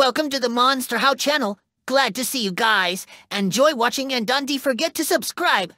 Welcome to the Monster How channel. Glad to see you guys. Enjoy watching and don't forget to subscribe.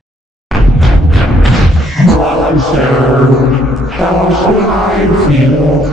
Monster, how shall I feel?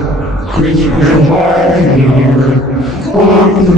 Creatures are here, walking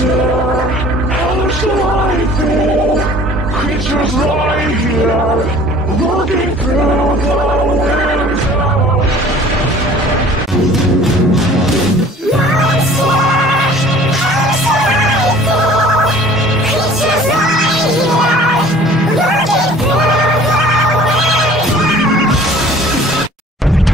Monster, how shall I feel? Creatures lie here, looking through the window.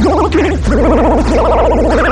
すげえ!